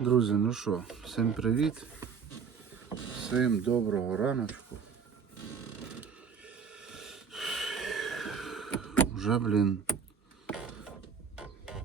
Друзі, ну що, всім привіт. Всім доброго раночку. Вже, блін.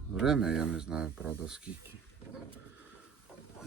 Время я не знаю, правда, скільки.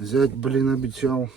Зять, блін, обіцяв,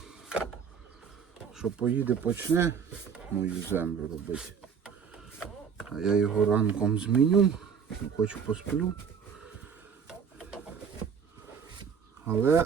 що поїде почне мою землю робити. А я його ранком зміню, хоч посплю. Але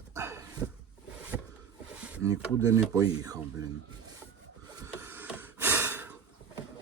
нікуди не поїхав, блін.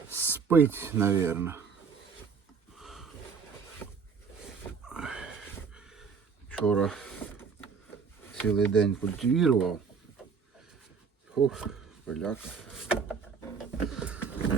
Спить, напевно. Вчора цілий день культивував. Фух, поляка.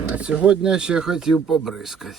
А сьогодні ще хотів побризкати.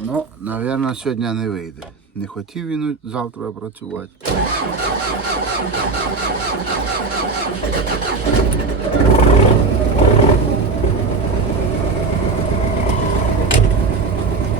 Ну, напевно, сьогодні не вийде. Не хотів він завтра працювати.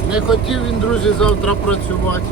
Не хотів він, друзі, завтра працювати.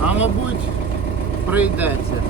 А мабуть, прийдеться.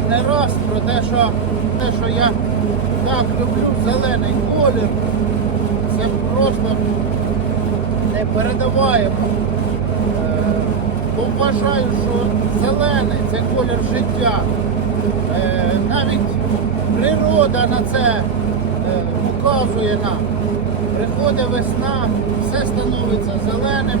Приходить весна, все становиться зеленим,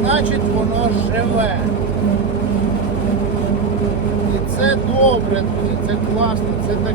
значить воно живе. І це добре, друзі, це класно, це так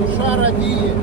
душа радіє.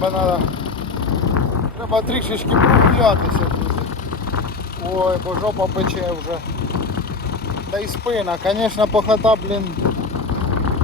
Треба надо, треба трішечки прогулятися, друзі. Ой, бо жопа пече вже. Та й спина, звісно, похота, блін.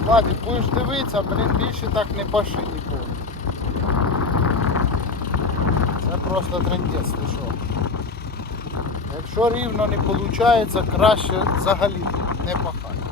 Владик, будеш дивитися, блін, більше так не паши ніколи. Це просто трендець, ти що. Якщо рівно не виходить, краще взагалі не пахати.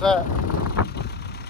Це,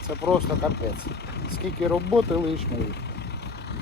це просто капець. Скільки роботи лишньої.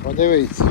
Подивіться.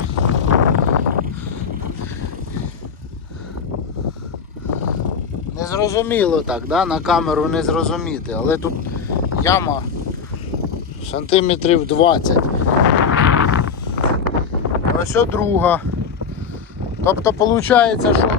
Незрозуміло так, да? на камеру не зрозуміти, але тут яма сантиметрів 20. Ось друга. Тобто виходить, що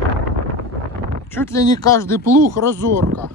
чуть ли не кожен плуг розорка.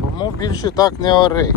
Тому більше так не ори.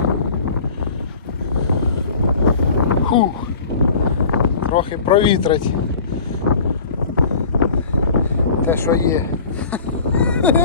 Фух. Трохи провітрить. Те, що є.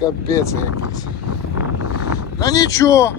Капець якийсь. Ну нічого.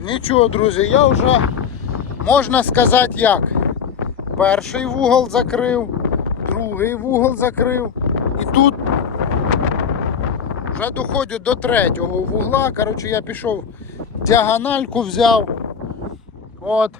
Нічого, друзі, я вже можна сказати як. Перший вугол закрив, другий вугол закрив. І тут вже доходжу до третього вугла. Коротше, я пішов діагональку взяв. От.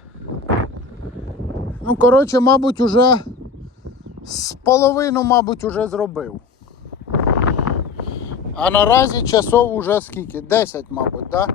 Ну, коротше, мабуть, уже з половину, мабуть, уже зробив. А наразі часов уже скільки? 10, мабуть, да?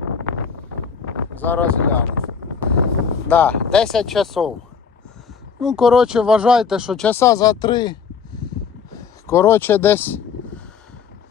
Зараз гляну. Да, 10 часов. Ну, коротше, вважайте, що часа за 3. Коротше, десь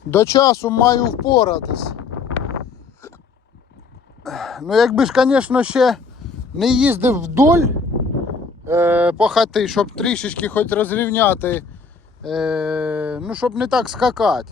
до часу маю впоратись. Ну, якби ж, звісно, ще не їздив вдоль е, по хати, щоб трішечки хоч розрівняти, е, ну, щоб не так скакати.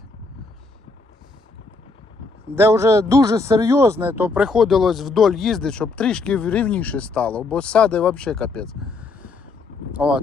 Де вже дуже серйозне, то приходилось вдоль їздити, щоб трішки рівніше стало, бо сади взагалі капець.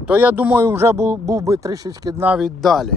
То я думаю, вже був, був би трішечки навіть далі.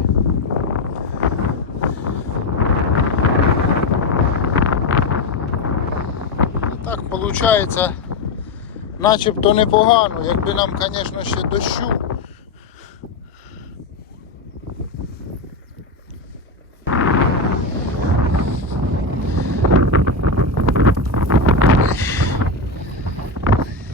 Так виходить, начебто непогано, якби нам, звісно, ще дощу.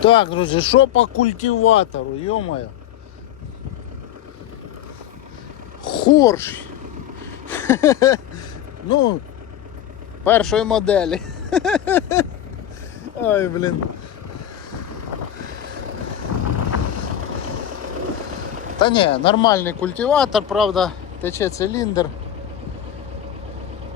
Так, друзі, що по культиватору, йомаю. Хорш. ну, першої моделі. Ой, блін. Та ні, нормальний культиватор, правда, тече циліндр.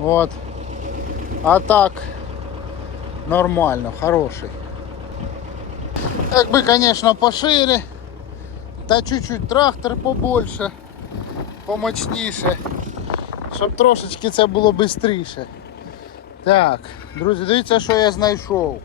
От. А так Нормально, хороший. Якби, звісно, пошире, та чуть-чуть трактор побольше, помощніше, щоб трошечки це було швидше. Так, друзі, дивіться, що я знайшов.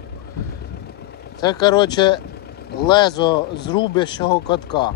Це, коротше, лезо з рубящого катка.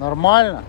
Нормально?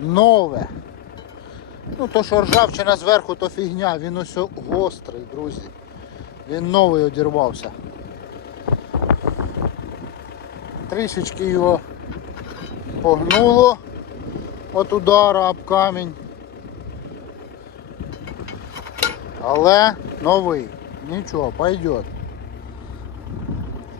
Нове. Ну, то що ржавчина зверху, то фігня, він ось гострий, друзі. Він новий одірвався. Трішечки його погнуло от удара об камінь. Але новий. Нічого, пойдет.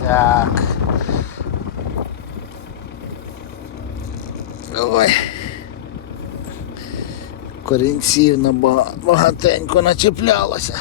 Так. Ой. Корінців багатенько начеплялося.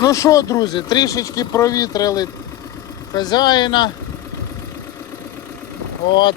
Ну що, друзі, трішечки провітрили хазяїна. От.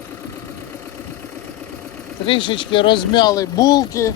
Трішечки розмяли булки.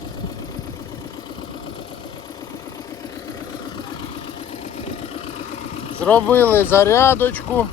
Зробили зарядочку.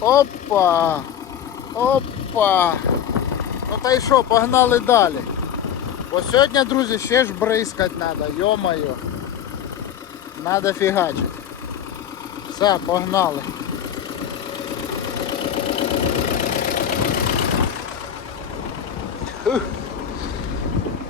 Опа! Опа! Ну та й що, погнали далі. Бо сьогодні, друзі, ще ж бризкать треба, йо-моє. Надо фігачити. Все, погнали.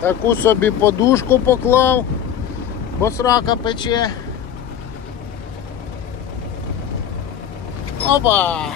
Таку собі подушку поклав, бо срака пече. Опа!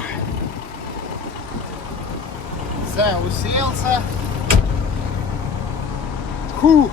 Все, уселся. Ху!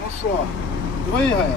Ну що, двигаємо.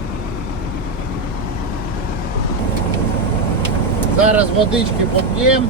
Зараз водички поп'ємо.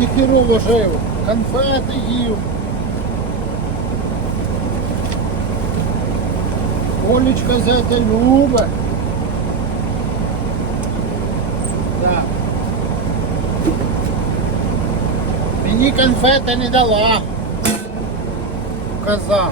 І хірово жив. Конфети їв. Олечка зятя любить. Так. Мені конфети не дала. Коза.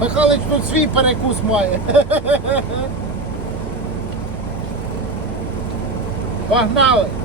Михайлович тут свій перекус має. Погнали!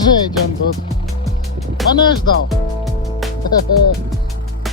Лежить он тут. Мене ждав.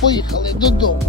Поїхали додому.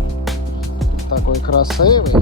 Такий красивий.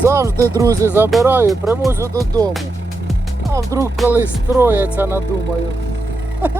Завжди, друзі, забираю і привозю додому. А вдруг колись строяться, надумаю.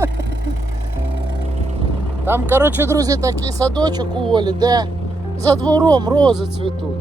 Там, коротше, друзі, такий садочок у Олі, де за двором рози цвітуть.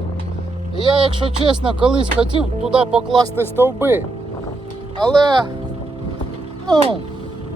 Я, якщо чесно, колись хотів туди покласти стовби. Але ну,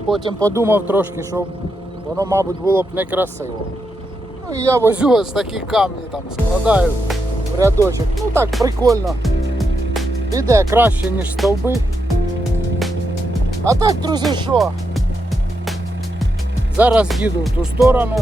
потім подумав трошки, що воно, мабуть, було б некрасиво. Ну і я возю ось такі камні там складаю в рядочок. Ну так прикольно. Іде краще, ніж стовби. А так, друзі, що? Зараз їду в ту сторону.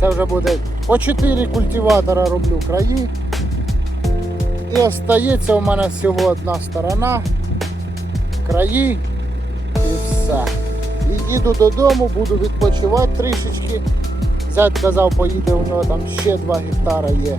Це вже буде по 4 культиватора роблю краї. І остається у мене всього одна сторона. Краї все. І їду додому, буду відпочивати трішечки. Зять казав, поїде, у нього там ще 2 гектара є.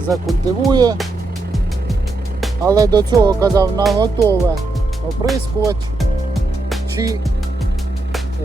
Закультивує. Але до цього казав на готове оприскувати. Чи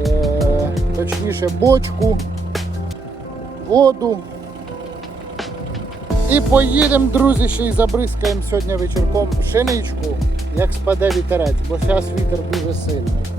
е, точніше бочку, воду. І поїдемо, друзі, ще й забризкаємо сьогодні вечірком пшеничку, як спаде вітерець, бо зараз вітер дуже сильний.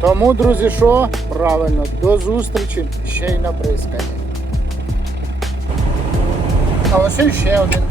Тому, друзі, що? Правильно, до зустрічі ще й на бризканні. А ось і ще один.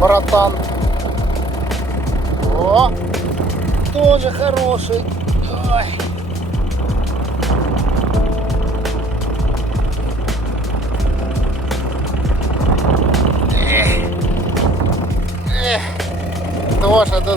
братан. О, тоже хороший. Ой.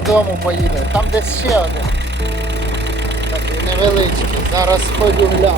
Додому поїде. Там десь ще один. Такий невеличкий. Зараз сходю гляну.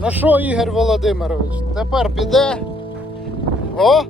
Ну що, Ігор Володимирович, тепер піде. О!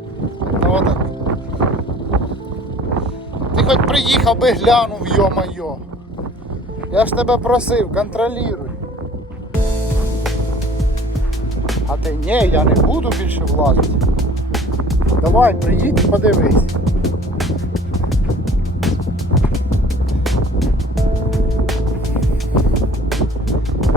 Ну отак. Ти хоч приїхав би глянув, йо-майо. Я ж тебе просив, контролюй. А ти ні, я не буду більше влазити. Давай, приїдь подивись.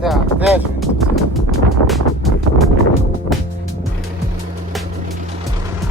Так, де ж він?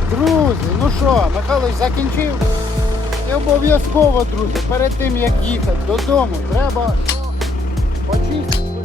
Друзі, ну що, Михайлович закінчив? І обов'язково, друзі, перед тим як їхати додому, треба почистити.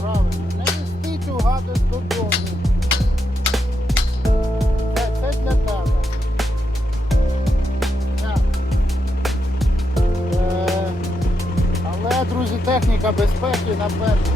Правильно. Не нести цю гадость додому. Техніка безпеки на першу,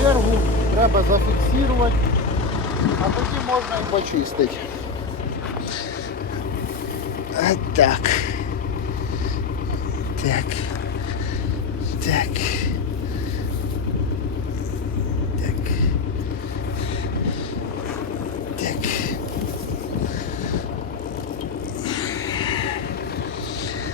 чергу треба зафіксувати а тоді можна і почистити. Так. Так. Так. Так.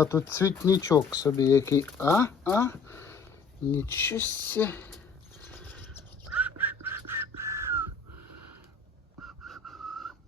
Вона тут цвітничок собі який. А? А? Нічого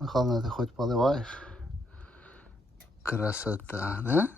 Михайло, ти хоч поливаєш? Красота, да?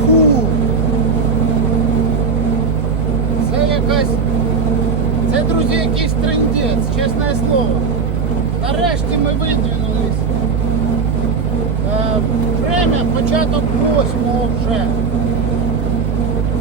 Фу. Це якась. Це, друзі, якийсь трендець, чесне слово. Нарешті ми видвинулись. Е, время початок восьмого вже.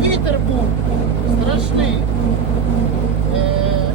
Вітер був страшний. Е,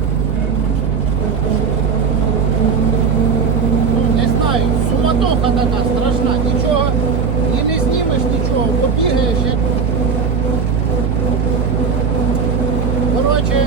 ну, не знаю, суматоха така страшна, нічого і не знімеш нічого, побігаєш як. Коротше,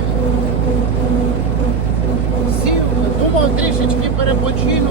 сів, думав трішечки перепочину.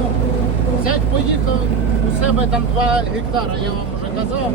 Зять поїхав у себе там 2 гектара, я вам вже казав.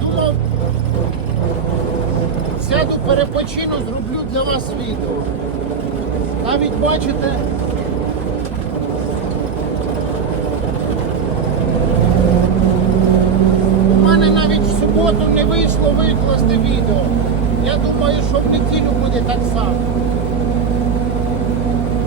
Думав, сяду перепочину, зроблю для вас відео. Навіть бачите, у мене навіть в суботу не вийшло викласти відео. Я думаю, що в неділю буде так само.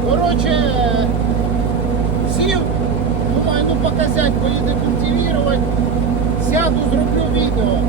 Коротше, сів, думаю, ну показать, поїде культивувати, сяду, зроблю відео.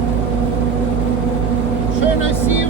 Сів,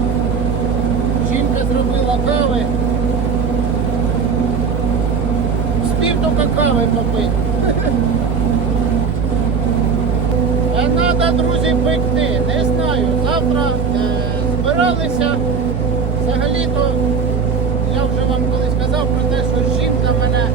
жінка зробила кави. Спів тільки кави попити. А треба, друзі, пекти. Не знаю. Завтра е, збиралися. Взагалі-то я вже вам колись казав про те, що жінка мене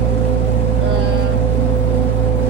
е,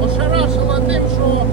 ошарашила тим, що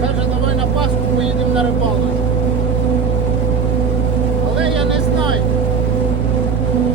каже, давай на Пасху поїдемо на рибалку. Але я не знаю.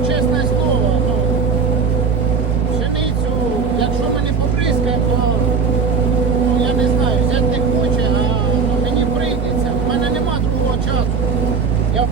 Чесне слово, ну, пшеницю, якщо ми не побризкаємо, то ну, я не знаю, взяти не хоче, а ну, мені прийдеться. У мене нема другого часу. Я в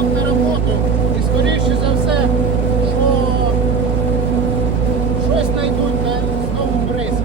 понеділок на роботу і скоріше за все, що щось знайдуть де знову бризкати.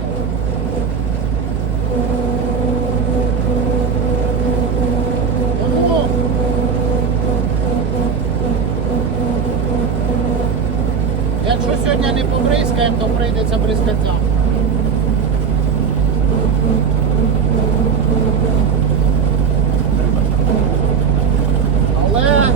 Тому якщо сьогодні не побризкаємо, то прийдеться бризкати завтра. Але,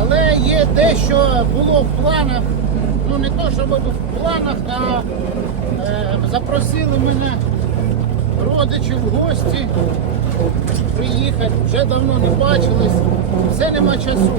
але є дещо було в планах, ну не то, щоб в планах, а е, запросили мене родичі в гості приїхати, вже давно не бачились, все нема часу.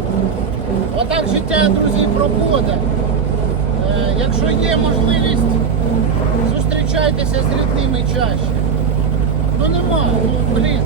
Отак життя, друзі, проходить. Е, якщо є можливість, зустрічайтеся з рідними чаще. Ну нема, ну блін.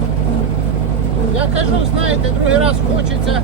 Я кажу, знаєте, другий раз хочеться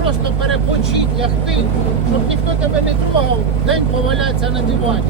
просто перепочити, лягти, щоб ніхто тебе не трогав, день повалятися на дивані.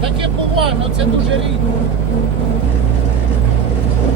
Таке буває, це дуже рідко.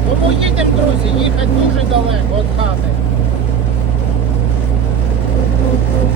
Тому їдемо, друзі, їхати дуже далеко від хати.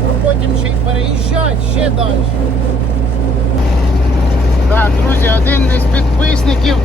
А потім ще й переїжджати ще далі. Так, друзі, один із підписників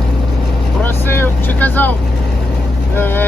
просив чи казав,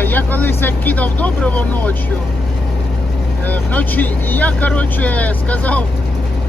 я колись як кидав добриво ночі, е, вночі, і я, коротше, сказав,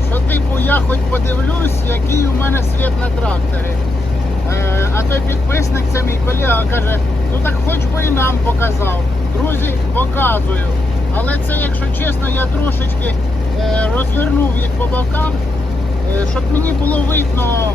що типу я хоч подивлюсь, який у мене світ на тракторі. Е, а той підписник, це мій колега, каже, ну так хоч би і нам показав. Друзі, показую. Але це, якщо чесно, я трошечки е, розвернув їх по бокам, е, щоб мені було видно,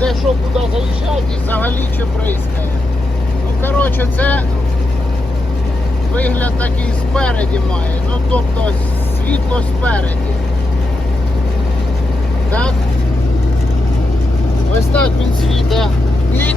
де що куди заїжджати і взагалі чи бризкає. Коротше, це вигляд такий спереді має. Ну, тобто світло спереді. Так. Ось так він світить бік.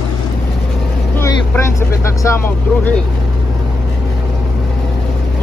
Ну і в принципі так само в другий.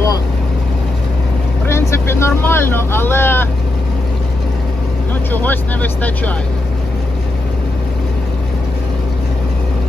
О. В принципі нормально, але ну, чогось не вистачає.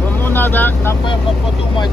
Тому треба напевно подумати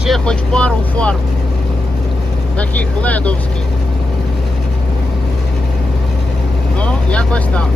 ще хоч пару фар. Таких ледовських. Ну, якось так.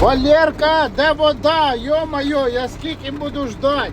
Валерка, де вода? Йо-моє, я скільки буду ждать?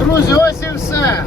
Друзі, ось і все.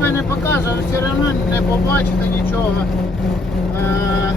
Себе не показував, все одно не побачите нічого. Е,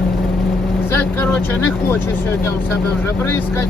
Зять, коротше, не хоче сьогодні у себе вже бризкати.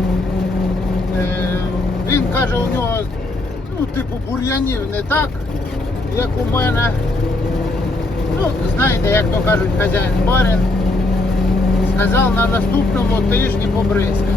Е, Він каже, у нього, ну, типу, бур'янів не так, як у мене. Ну, знаєте, як то кажуть, хазяїн барин. Сказав на наступному тижні побризкати.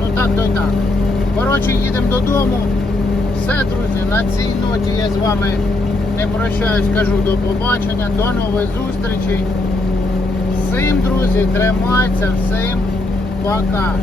Ну так то й так. Коротше, їдемо додому. Все, друзі, на цій ноті я з вами не прощаюсь, кажу до побачення, до нових зустрічей. Всім, друзі, тримайтеся, всім пока.